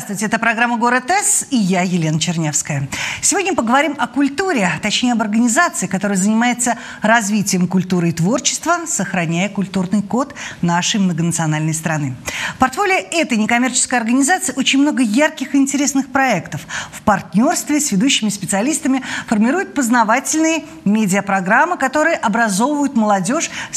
Здравствуйте, это программа «Город С» и я, Елена Чернявская. Сегодня поговорим о культуре, точнее об организации, которая занимается развитием культуры и творчества, сохраняя культурный код нашей многонациональной страны. В портфолио этой некоммерческой организации очень много ярких и интересных проектов. В партнерстве с ведущими специалистами формируют познавательные медиапрограммы, которые образовывают молодежь в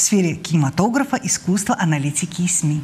сфере кинематографа, искусства, аналитики и СМИ.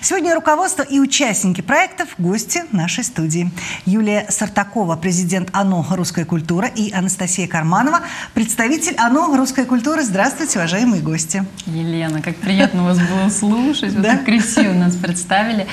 Сегодня руководство и участники проектов – гости нашей студии. Юлия Сартакова, президент ОНО «Русская культура» и Анастасия Карманова, представитель ОНО «Русская культура». Здравствуйте, уважаемые гости. Елена, как приятно вас было слушать. Вы так красиво нас представили.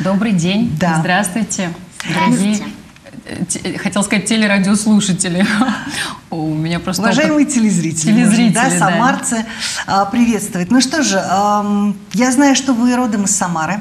Добрый день. Да. Здравствуйте. Дорогие хотел сказать телерадиослушатели. У меня просто Уважаемые опыт... телезрители, телезрители да, да. самарцы а, приветствовать. Ну что же, я знаю, что вы родом из Самары.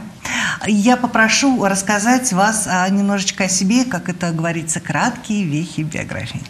Я попрошу рассказать вас а, немножечко о себе, как это говорится, краткие вехи биографии.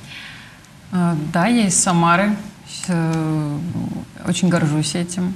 А, да, я из Самары. Очень горжусь этим.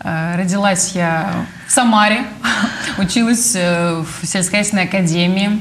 Родилась я в Самаре, училась э, в сельскохозяйственной академии.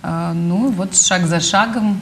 А, ну, вот шаг за шагом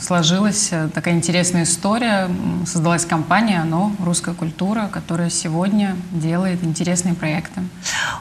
сложилась э, такая интересная история. Создалась компания «Оно. Русская культура», которая сегодня делает интересные проекты.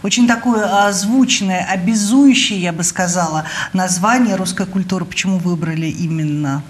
Очень такое озвученное, обязующее, я бы сказала, название «Русская культура». Почему выбрали именно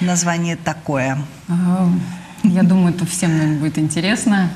название такое? А, я думаю, это всем будет интересно.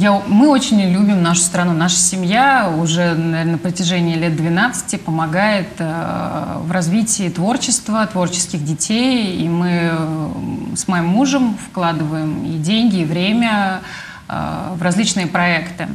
Я, мы очень любим нашу страну. Наша семья уже, наверное, на протяжении лет 12 помогает э, в развитии творчества, творческих детей. И мы э, с моим мужем вкладываем и деньги, и время э, в различные проекты.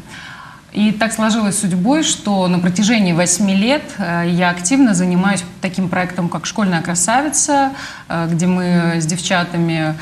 И так сложилось судьбой, что на протяжении восьми лет э, я активно занимаюсь таким проектом, как «Школьная красавица», э, где мы с девчатами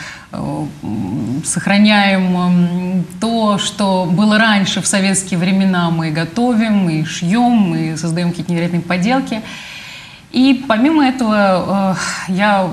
сохраняем то, что было раньше в советские времена. Мы готовим, мы шьем, мы создаем какие-то невероятные поделки. И помимо этого я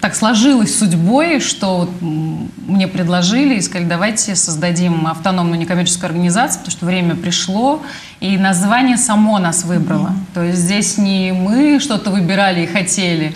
так сложилось судьбой, что мне предложили и сказали, давайте создадим автономную некоммерческую организацию, потому что время пришло, и название само нас выбрало. Mm-hmm. То есть здесь не мы что-то выбирали и хотели.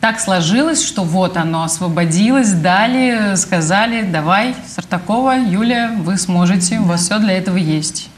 Так сложилось, что вот оно освободилось, дали, сказали, давай, Сартакова, Юлия, вы сможете, да. у вас все для этого есть.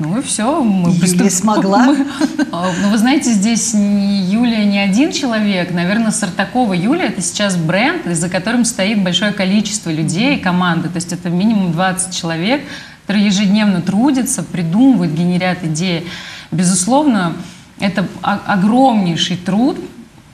Ну и все. Мы Юлия смогла. Мы, а, ну, вы знаете, здесь не Юлия не один человек. Наверное, Сартакова Юлия – это сейчас бренд, за которым стоит большое количество людей, команды. То есть это минимум 20 человек, которые ежедневно трудятся, придумывают, генерят идеи. Безусловно, это огромнейший труд,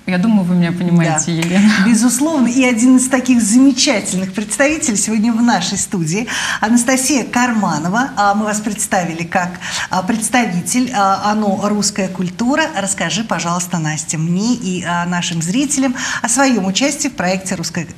я думаю, вы меня понимаете, да. Елена. Безусловно. И один из таких замечательных представителей сегодня в нашей студии Анастасия Карманова. А Мы вас представили как а, представитель а, ОНО «Русская культура». Расскажи, пожалуйста, Настя, мне и нашим зрителям о своем участии в проекте «Русская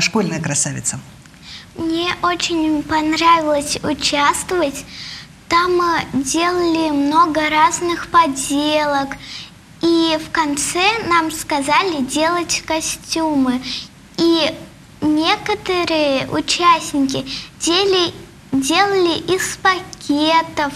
школьная красавица». Мне очень понравилось участвовать. Там делали много разных поделок – и в конце нам сказали делать костюмы. И некоторые участники дели, делали из пакетов,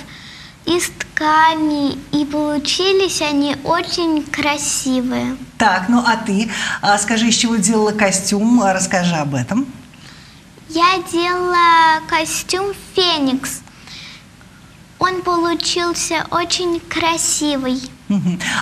из ткани, и получились они очень красивые. Так, ну а ты а, скажи, из чего делала костюм, расскажи об этом. Я делала костюм «Феникс». Он получился очень красивый.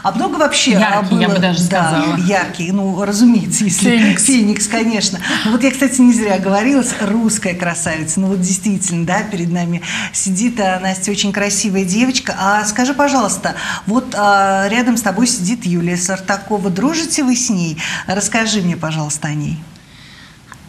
А много вообще яркий, было, я бы даже да, сказала. яркий, ну, разумеется, если Феникс, Феникс конечно. Ну, вот я, кстати, не зря говорила, русская красавица. Ну, вот действительно, да, перед нами сидит а, Настя, очень красивая девочка. А скажи, пожалуйста, вот а, рядом с тобой сидит Юлия Сартакова. Дружите вы с ней? Расскажи мне, пожалуйста, о ней.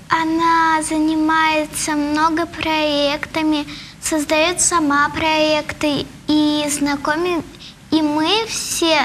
Она занимается много проектами, создает сама проекты и знакомит, и мы все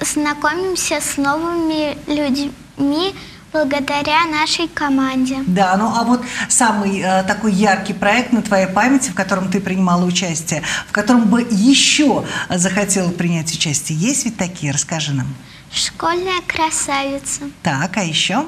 знакомимся с новыми людьми благодаря нашей команде. Да, ну а вот самый э, такой яркий проект на твоей памяти, в котором ты принимала участие, в котором бы еще захотела принять участие, есть ведь такие? Расскажи нам. Школьная красавица. Так, а еще?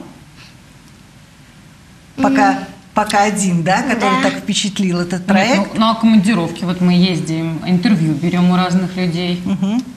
Пока пока один, да, который Да. так впечатлил этот Нет, проект. Ну, ну, а командировки, вот мы ездим, интервью берем у разных людей.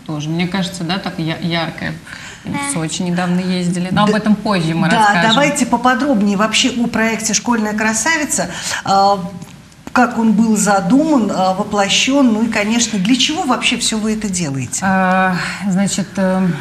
Тоже, мне кажется, да, так я- яркое. В Сочи недавно ездили. Но об Да- этом позже мы да, расскажем. давайте поподробнее вообще о проекте «Школьная красавица». А, Как он был задуман, а, воплощен, ну и, конечно, для чего вообще все вы это делаете? А, Значит, э, м-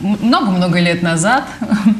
много-много лет назад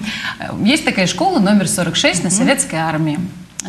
есть такая школа номер 46 на Советской армии.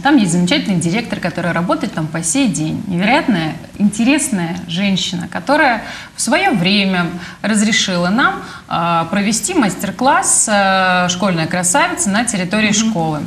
Там есть замечательный директор, который работает там по сей день. Невероятная, интересная женщина, которая в свое время разрешила нам а, провести мастер-класс а, «Школьная красавица» на территории школы.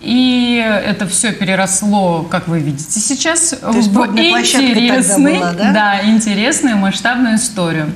И это все переросло, как вы видите сейчас, есть в интересный, была, да? да, интересную масштабную историю.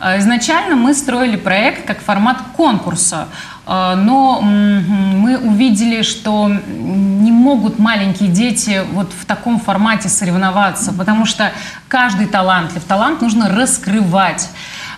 А, Изначально мы строили проект как формат конкурса, а, но мы увидели, что не могут маленькие дети вот в таком формате соревноваться, потому что каждый талантлив, талант нужно раскрывать.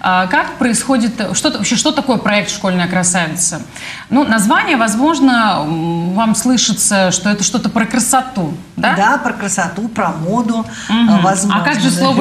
А Как происходит, что, вообще, что такое проект «Школьная красавица»? Ну, название, возможно, вам слышится, что это что-то про красоту, да? Да, про красоту, про моду, а, возможно. А как же слово?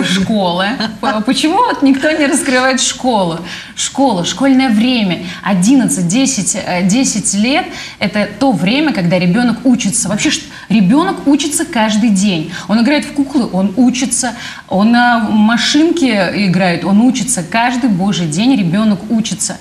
П- Почему вот никто не раскрывает школу? Школа, школьное время, 11, 10, э, 10 лет – это то время, когда ребенок учится. Вообще ребенок учится каждый день. Он играет в куклы, он учится. Он на машинке играет, он учится. Каждый божий день ребенок учится.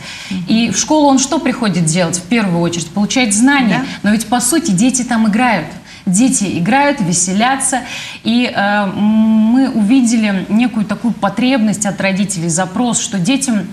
И в школу он что приходит делать в первую очередь? Получать знания. Да. Но ведь по сути дети там играют. Дети играют, веселятся. И э, мы увидели некую такую потребность от родителей, запрос, что детям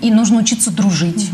и нужно учиться дружить.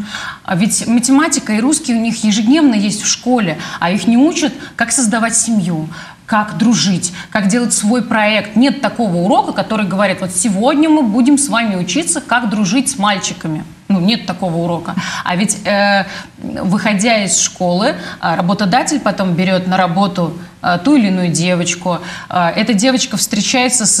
А ведь математика и русский у них ежедневно есть в школе, а их не учат, как создавать семью, как дружить, как делать свой проект. Нет такого урока, который говорит, вот сегодня мы будем с вами учиться, как дружить с мальчиками. Ну, нет такого урока. А ведь, э, выходя из школы, а, работодатель потом берет на работу ту или иную девочку. А, Эта девочка встречается с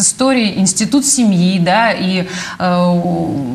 историей институт семьи, да, и э,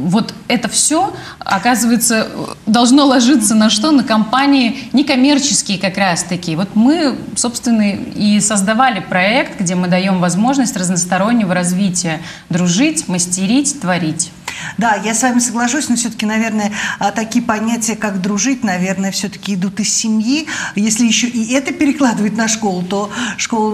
вот это все, оказывается, должно ложиться на что? На компании некоммерческие как раз-таки. Вот мы, собственно, и создавали проект, где мы даем возможность разностороннего развития. Дружить, мастерить, творить. Да, я с вами соглашусь, но все-таки, наверное, а, такие понятия, как дружить, наверное, все-таки идут из семьи. Если еще и это перекладывать на школу, то школа,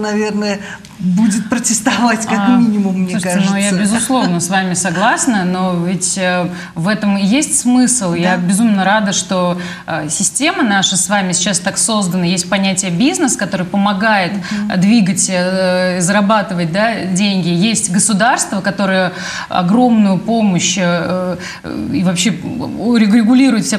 наверное, будет протестовать как А, минимум, мне слушайте, кажется. ну я безусловно с вами согласна, но ведь э, в этом и есть смысл. Я безумно рада, что э, система наша с вами сейчас так создана. Есть понятие бизнес, который помогает э, двигать, э, зарабатывать да, деньги. Есть государство, которое огромную помощь э, э, и вообще регулирует все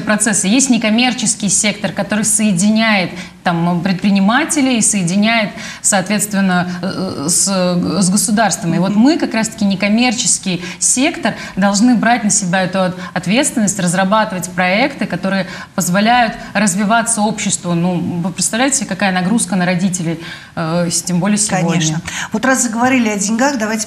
процессы. Есть некоммерческий сектор, который соединяет там предпринимателей, соединяет, соответственно, э, с, с государством. И вот мы, как раз-таки некоммерческий сектор, должны брать на себя эту от- ответственность, разрабатывать проекты, которые позволяют развиваться обществу. Ну, вы представляете, какая нагрузка на родителей, э, тем более сегодня. Конечно. Вот раз заговорили о деньгах, давайте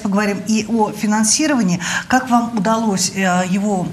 поговорим и о финансировании. Как вам удалось э, его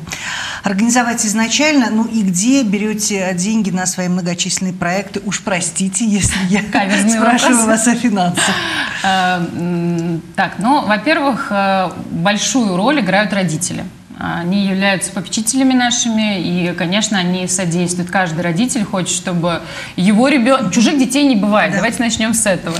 организовать изначально? Ну и где берете деньги на свои многочисленные проекты? Уж простите, если я Каверзный спрашиваю вопрос. вас о финансах. Э, Так, ну, во-первых, э, большую роль играют родители. Они являются попечителями нашими, и, конечно, они содействуют. Каждый родитель хочет, чтобы его ребенок... Чужих детей не бывает. Давайте начнем с этого.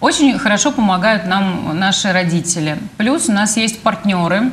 Очень хорошо помогают нам наши родители. Плюс у нас есть партнеры,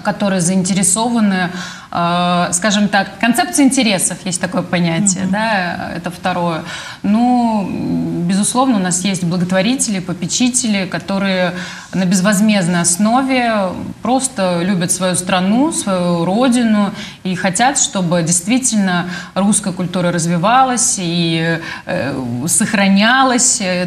которые заинтересованы, э, скажем так, концепция интересов, есть такое понятие, да, это второе. Ну, безусловно, у нас есть благотворители, попечители, которые на безвозмездной основе просто любят свою страну, свою родину и хотят, чтобы действительно русская культура развивалась и э, сохранялась, э,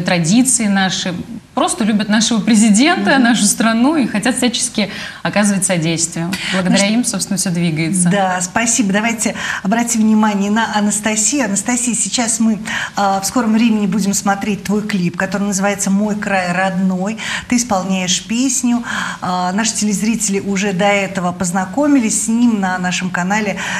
традиции наши просто любят нашего президента, mm-hmm. нашу страну и хотят всячески оказывать содействие. Благодаря им, собственно, все двигается. Да, спасибо. Давайте обратим внимание на Анастасию. Анастасия, сейчас мы э, в скором времени будем смотреть твой клип, который называется «Мой край родной». Ты исполняешь песню. Э, наши телезрители уже до этого познакомились с ним на нашем канале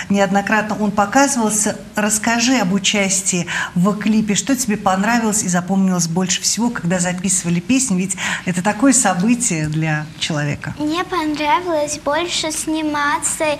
неоднократно. Он показывался. Расскажи об участии в клипе. Что тебе понравилось и запомнилось больше всего, когда записывали песню? Ведь это такое событие для человека. Мне понравилось больше сниматься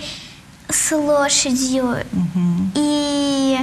с лошадью угу. и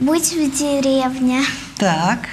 быть в деревне. Так.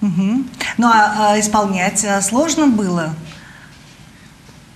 Угу. Ну а, а исполнять а, сложно было?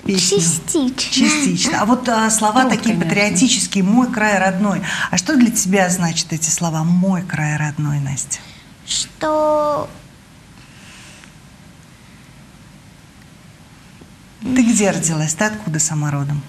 Песню? Частично. Частично. А вот а, слова Труд, такие конечно. патриотические, мой край родной. А что для тебя значит эти слова, мой край родной, Настя? Что Ты где родилась? Ты откуда сама родом?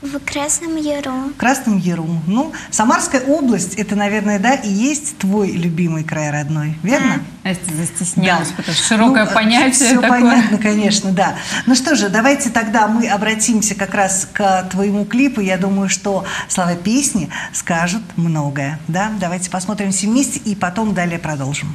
В Красном Яру. В Красном Яру. Ну, Самарская область, это, наверное, да, и есть твой любимый край родной, верно? Да. Настя застеснялась, да. потому что широкое ну, понятие Все такое. понятно, конечно, да. Ну что же, давайте тогда мы обратимся как раз к твоему клипу. Я думаю, что слова песни скажут многое, да? Давайте посмотрим все вместе и потом далее продолжим.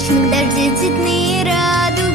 Солнечных дождей цветные радуги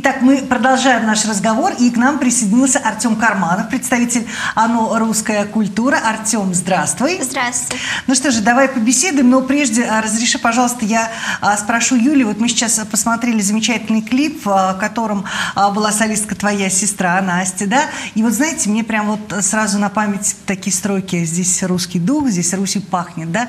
продолжаем наш разговор, и к нам присоединился Артем Карманов, представитель ОНО «Русская культура». Артем, здравствуй. Здравствуй. Ну что же, давай побеседуем, но прежде а, разреши, пожалуйста, я а, спрошу Юли. Вот мы сейчас посмотрели замечательный клип, а, в котором была солистка твоя сестра Настя, да? И вот знаете, мне прям вот сразу на память такие строки. Здесь русский дух, здесь Руси пахнет, да?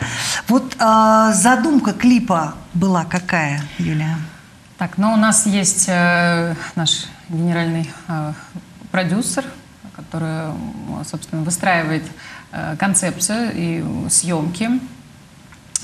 Вот задумка клипа была какая, Юлия? Так, ну у нас есть э, наш генеральный э, продюсер, который, собственно, выстраивает э, концепцию и съемки.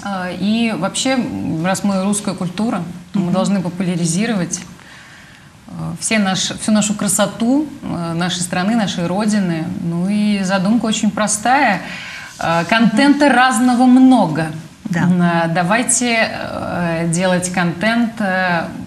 Э, и вообще, раз мы русская культура, то mm-hmm. мы должны популяризировать все наш, всю нашу красоту э, нашей страны, нашей Родины. Ну и задумка очень простая. Э, контента разного много. Да. Давайте делать контент,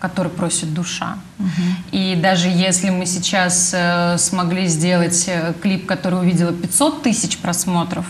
который просит душа. Угу. И даже если мы сейчас смогли сделать клип, который увидела 500 тысяч просмотров,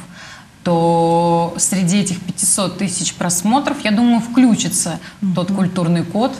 то среди этих 500 тысяч просмотров, я думаю, включится угу. тот культурный код,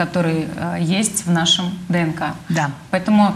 который э, есть в нашем ДНК. Да. Поэтому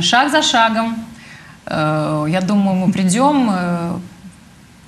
шаг за шагом, э, я думаю, мы придем э,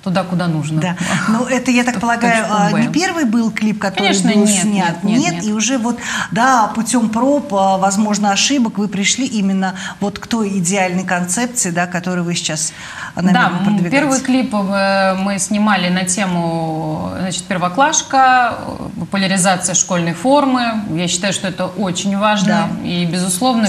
туда, куда нужно. Да. Ну, это, я так полагаю, а, не первый был клип, который Конечно, был нет, снят? Нет, нет, нет, И уже вот, да, путем проб, а, возможно, ошибок вы пришли именно вот к той идеальной концепции, да, которую вы сейчас да, первый клип э, мы снимали на тему значит, первоклашка, популяризация школьной формы. Я считаю, что это очень важно. Да. И, безусловно,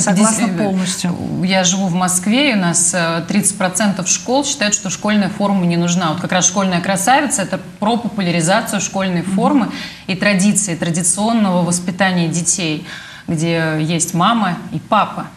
Согласна 50... полностью. Я живу в Москве, и у нас 30% э, школ считают, что школьная форма не нужна. Вот как раз школьная красавица – это про популяризацию школьной формы и традиции, традиционного воспитания детей, где есть мама и папа.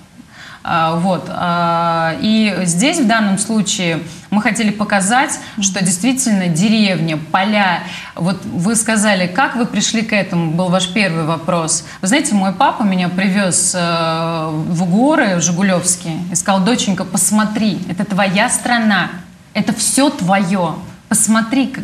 А, вот. А, и здесь в данном случае мы хотели показать, что действительно деревня, поля. Вот вы сказали, как вы пришли к этому, был ваш первый вопрос. Вы знаете, мой папа меня привез э, в горы в Жигулевские и сказал, доченька, посмотри, это твоя страна, это все твое. Посмотри,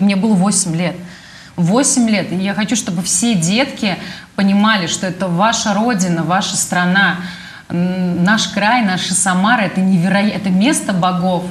мне было 8 лет. 8 лет. И я хочу, чтобы все детки понимали, что это ваша родина, ваша страна наш край, наша Самара – это невероятно, это место богов.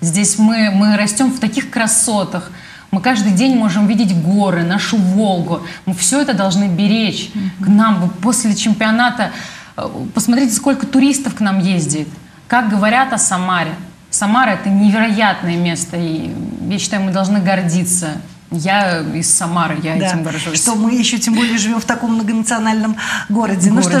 Здесь мы, мы растем в таких красотах. Мы каждый день можем видеть горы, нашу Волгу. Мы все это должны беречь. К нам после чемпионата, э, посмотрите, сколько туристов к нам ездит. Как говорят о Самаре. Самара – это невероятное место, и я считаю, мы должны гордиться я из Самары, я да. этим горжусь. Что мы еще тем более живем в таком многонациональном городе. городе. Ну что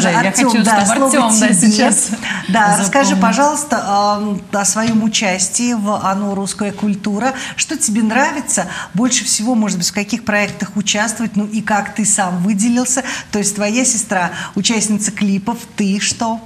же, Артем, хочу, да, слово Артем, тебе. Да, сейчас да расскажи, пожалуйста, о своем участии в ОНО «Русская культура». Что тебе нравится больше всего, может быть, в каких проектах участвовать, ну и как ты сам выделился? То есть твоя сестра участница клипов, ты что?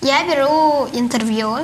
Я беру интервью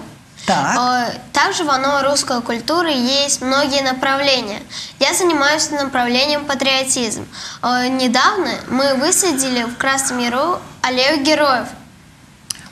так. Э, также в ОНО русской культуры есть многие направления. Я занимаюсь направлением патриотизм. Э, недавно мы высадили в Красном Яру аллею героев.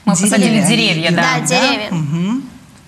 Мы деревья. посадили деревья, да. Да, деревья. Угу.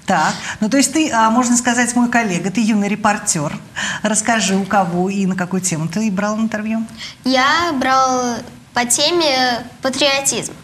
Так, ну то есть ты, а, можно сказать, мой коллега, ты юный репортер. Расскажи, у кого и на какую тему ты брал интервью? Я брал по теме патриотизм.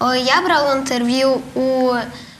Я брал интервью у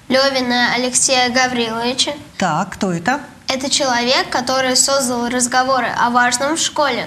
Левина Алексея Гавриловича. Так, кто это? Это человек, который создал разговоры о важном в школе.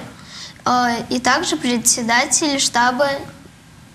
Э, и также председатель штаба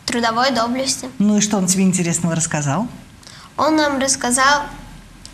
трудовой доблести. Ну и что он тебе интересного рассказал? Он нам рассказал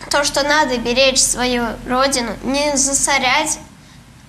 то, что надо беречь свою родину, не засорять,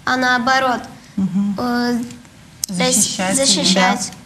а наоборот угу. защищать. защищать. Да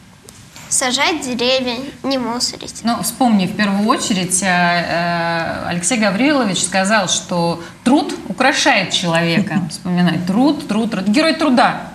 сажать деревья, не мусорить. Ну, вспомни, в первую очередь, э, э, Алексей Гаврилович сказал, что труд украшает человека. Вспоминай, труд, труд, труд. Герой труда.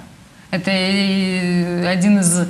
Это один из...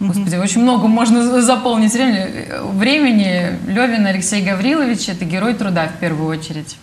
Господи, очень много можно заполнить времени. времени. Левин Алексей Гаврилович – это герой труда в первую очередь.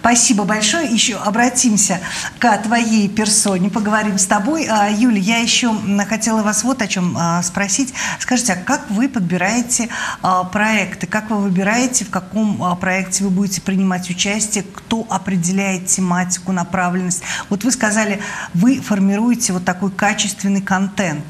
Спасибо большое. Еще обратимся к твоей персоне, поговорим с тобой. А, Юля, я еще хотела вас вот о чем а, спросить. Скажите, а как вы подбираете а, проекты? Как вы выбираете, в каком проекте вы будете принимать участие? Кто определяет тематику, направленность? Вот вы сказали, вы формируете вот такой качественный контент.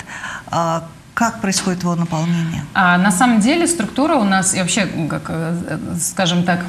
Как происходит его наполнение? А, на самом деле структура у нас, и вообще, как, э, скажем так,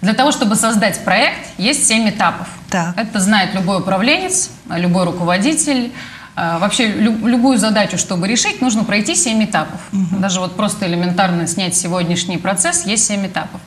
для того, чтобы создать проект, есть семь этапов. Так. Это знает любой управленец, любой руководитель. А, вообще любую задачу, чтобы решить, нужно пройти семь этапов. Угу. Даже вот просто элементарно снять сегодняшний процесс, есть семь этапов.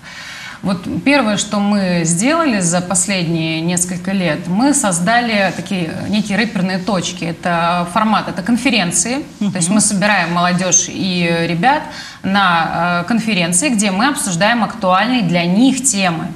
Вот первое, что мы сделали за последние несколько лет, мы создали такие некие рэперные точки. Это формат, это конференции. То есть мы собираем молодежь и ребят на э, конференции, где мы обсуждаем актуальные для них темы.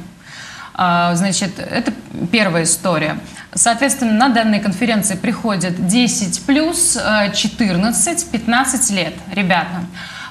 А, Значит, это первая история. Соответственно, на данные конференции приходят 10 плюс, э, 14, 15 лет ребята.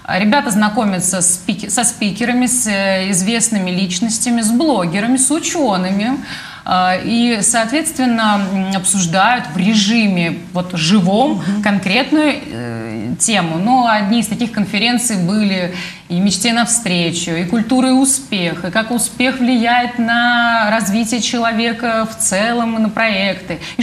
Ребята знакомятся с спики- со спикерами, с э, известными личностями, с блогерами, с учеными. А, И, соответственно, обсуждают в режиме вот живом конкретную э, тему. Но одни из таких конференций были и «Мечте навстречу», и «Культура и успех», и как успех влияет на развитие человека в целом на проекты, и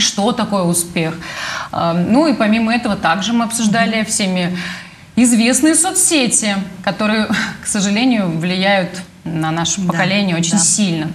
что такое успех. А, Ну и помимо этого также мы обсуждали всеми известные соцсети, которые, к сожалению, влияют на наше Да, поколение очень да. сильно.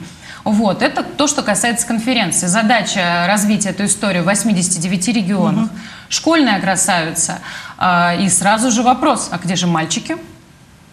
Вот, это то, что касается конференции. Задача развить эту историю в 89 регионах. Школьная красавица. А, И сразу же вопрос, а где же мальчики?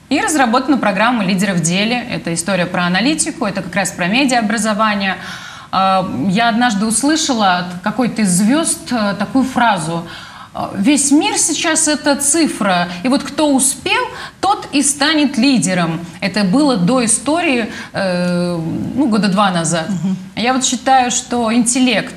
И разработана программа «Лидеры в деле». Это история про аналитику, это как раз про медиаобразование. А, Я однажды услышала от какой-то из звезд э, такую фразу «А, Весь мир сейчас это цифра, и вот кто успел, тот и станет лидером. Это было до истории, э, ну, года два назад. Я вот считаю, что интеллект,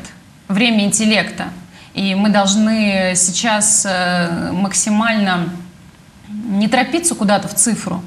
время интеллекта, и мы должны сейчас э, максимально не торопиться куда-то в цифру,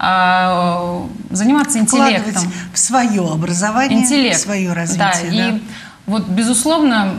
а э, заниматься Вкладывать интеллектом. в свое образование, Интеллект. в свое развитие. Да, да. и вот, безусловно,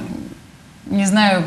не знаю,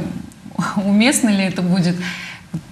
уместно ли это будет,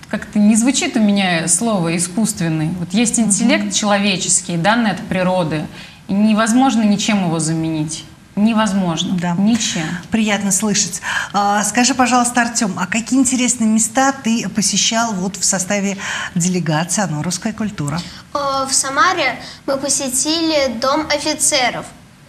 как-то не звучит у меня слово искусственный. Вот есть интеллект человеческий, данный от природы, и невозможно ничем его заменить. Невозможно. Да. Ничем. Приятно слышать. А, скажи, пожалуйста, Артем, а какие интересные места ты посещал вот в составе делегации «Оно русская культура»? Э, В Самаре мы посетили Дом офицеров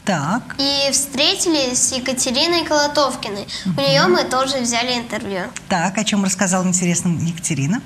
Так, и встретились с Екатериной Колотовкиной. У нее мы тоже взяли интервью. так, о чем рассказала интересным Екатерина?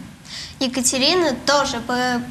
Екатерина тоже по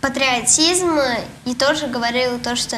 патриотизм и тоже говорила то, что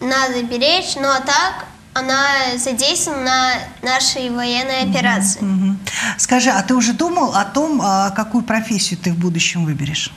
надо беречь, ну а так она задействована на нашей военной операции. Мгм. Скажи, а ты уже думал о том, а, какую профессию ты в будущем выберешь?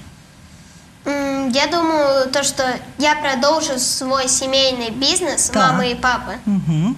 М, Я думаю, то, что я продолжу свой семейный бизнес Так. мамы и папы Мгм,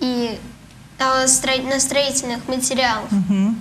и э, стро- на строительных материалах. мгм.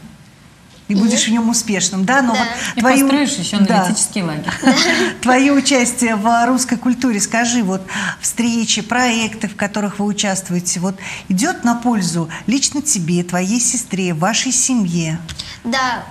И И? будешь в нем успешным, да? Но Да. вот И твои построишь еще Да. аналитический лагерь. Твое участие в русской культуре, скажи, вот встречи, проекты, в которых вы участвуете, вот идет на пользу лично тебе, твоей сестре, вашей семье? Да,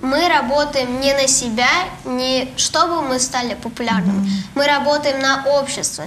мы работаем не на себя, не чтобы мы стали популярными. Мы работаем на общество,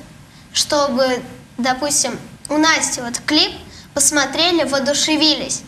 чтобы, допустим, у Насти вот клип посмотрели, воодушевились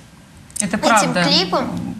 Это этим правда. клипом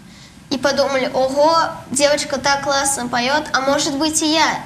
и подумали, ого, девочка так классно поет, а может быть и я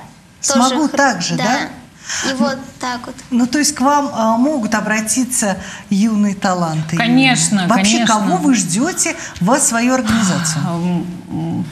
тоже Смогу х- так же, да? И вот так вот. Ну, то есть к вам а, могут обратиться юные таланты? Конечно, Вообще, конечно. кого вы ждете в свою организацию? М,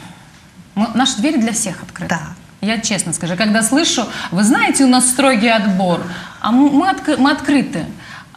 мы- Наши двери для всех открыты. Так. Я честно скажу, когда слышу, вы знаете, у нас строгий отбор, а мы, мы отк- мы открыты.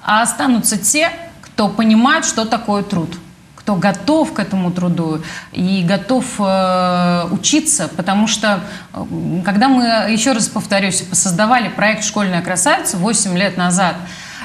А останутся те, кто понимает, что такое труд, кто готов к этому труду и готов э, учиться, потому что э, когда мы, еще раз повторюсь, создавали проект «Школьная красавица» 8 лет назад,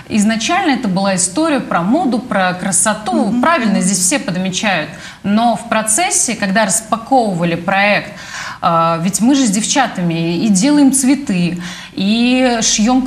Изначально это была история про моду, про красоту. Правильно, здесь все подмечают. Но в процессе, когда распаковывали проект, э, ведь мы же с девчатами и делаем цветы, и шьем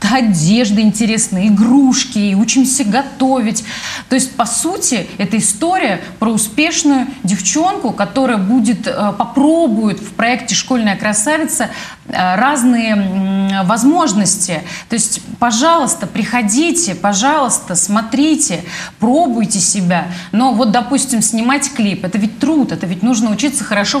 одежды интересные, игрушки, и учимся готовить. То есть, по сути, это история про успешную девчонку, которая будет, э, попробует в проекте «Школьная красавица» э, разные возможности. То есть, пожалуйста, приходите, пожалуйста, смотрите, пробуйте себя. Но вот, допустим, снимать клип, это ведь труд, это ведь нужно учиться хорошо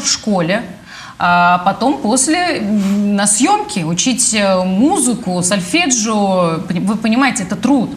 в школе, а потом после на съемке учить э, музыку, сольфеджио, вы понимаете, это труд.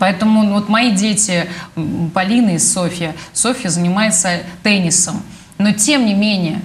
Поэтому ну, вот мои дети, Полина и Софья, Софья занимается теннисом, но тем не менее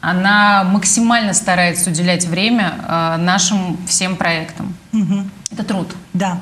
она максимально старается уделять время э, нашим всем проектам. Мгм. Это труд. Да.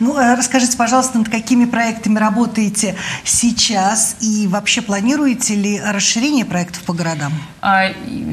Ну, э, расскажите, пожалуйста, над какими проектами работаете сейчас и вообще планируете ли расширение проектов по городам? А,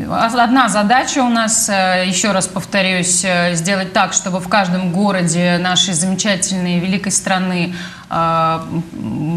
одна задача у нас, э, еще раз повторюсь, э, сделать так, чтобы в каждом городе нашей замечательной великой страны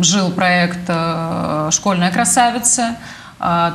жил проект «Школьная красавица», а,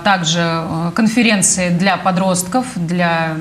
также э, конференции для подростков, для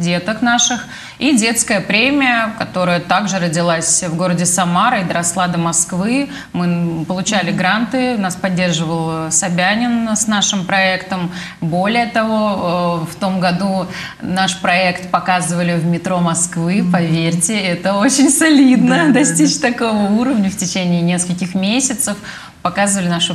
деток наших и детская премия, которая также родилась в городе Самара и доросла до Москвы. Мы получали гранты, нас поддерживал Собянин с нашим проектом. Более того, э, в том году наш проект показывали в метро Москвы, поверьте, это очень солидно достичь такого уровня в течение нескольких месяцев. Показывали нашу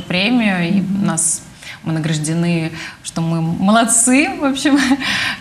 премию, и нас мы награждены, что мы молодцы, в общем.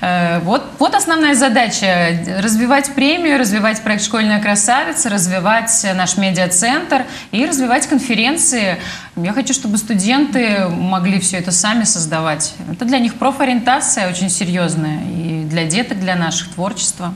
Э, вот, вот основная задача – развивать премию, развивать проект «Школьная красавица», развивать наш медиацентр и развивать конференции. Я хочу, чтобы студенты могли все это сами создавать. Это для них профориентация очень серьезная и для деток, для наших творчества.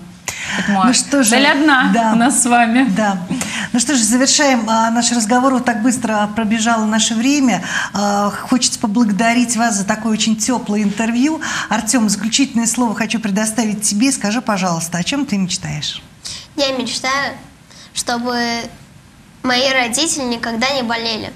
Поэтому ну что же, цель одна да, у нас с вами. Да. Ну что же, завершаем а, наш разговор. Вот так быстро пробежало наше время. А, хочется поблагодарить вас за такое очень теплое интервью. Артем, заключительное слово хочу предоставить тебе. Скажи, пожалуйста, о чем ты мечтаешь? Я мечтаю, чтобы мои родители никогда не болели.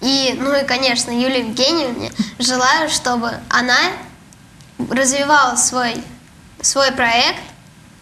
И, ну и, конечно, Юлии Евгеньевне желаю, чтобы она развивала свой, свой проект,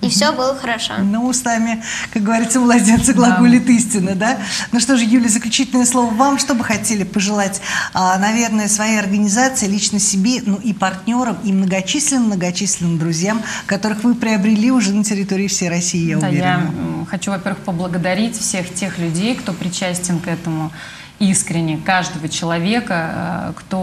и все было хорошо. Ну, устами, как говорится, младенца глаголит да. истина, да? Ну что же, Юля, заключительное слово вам. Что бы хотели пожелать, а, наверное, своей организации, лично себе, ну и партнерам, и многочисленным-многочисленным друзьям, которых вы приобрели уже на территории всей России, я да, уверена. Я хочу, во-первых, поблагодарить всех тех людей, кто причастен к этому искренне каждого человека, э, кто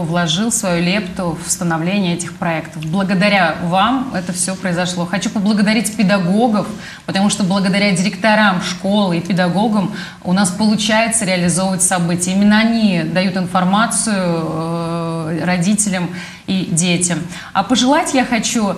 вложил свою лепту в становление этих проектов. Благодаря вам это все произошло. Хочу поблагодарить педагогов, потому что благодаря директорам школы и педагогам у нас получается реализовывать события. Именно они дают информацию э, родителям и детям. А пожелать я хочу,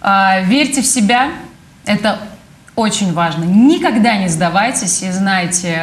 э, верьте в себя, это очень важно. Никогда не сдавайтесь и знайте,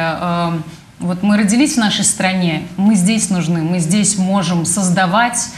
вот мы родились в нашей стране, мы здесь нужны, мы здесь можем создавать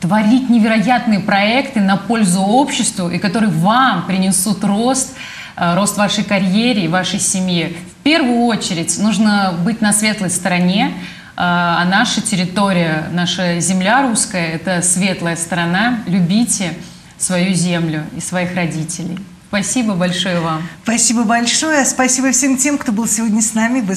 творить невероятные проекты на пользу обществу и которые вам принесут рост, э, рост вашей карьере и вашей семье. В первую очередь нужно быть на светлой стороне, э, а наша территория, наша земля русская – это светлая сторона. Любите свою землю и своих родителей. Спасибо большое вам. Спасибо большое. Спасибо всем тем, кто был сегодня с нами. Вы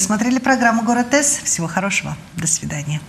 смотрели программу «Город С». Всего хорошего. До свидания.